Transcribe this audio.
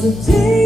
the day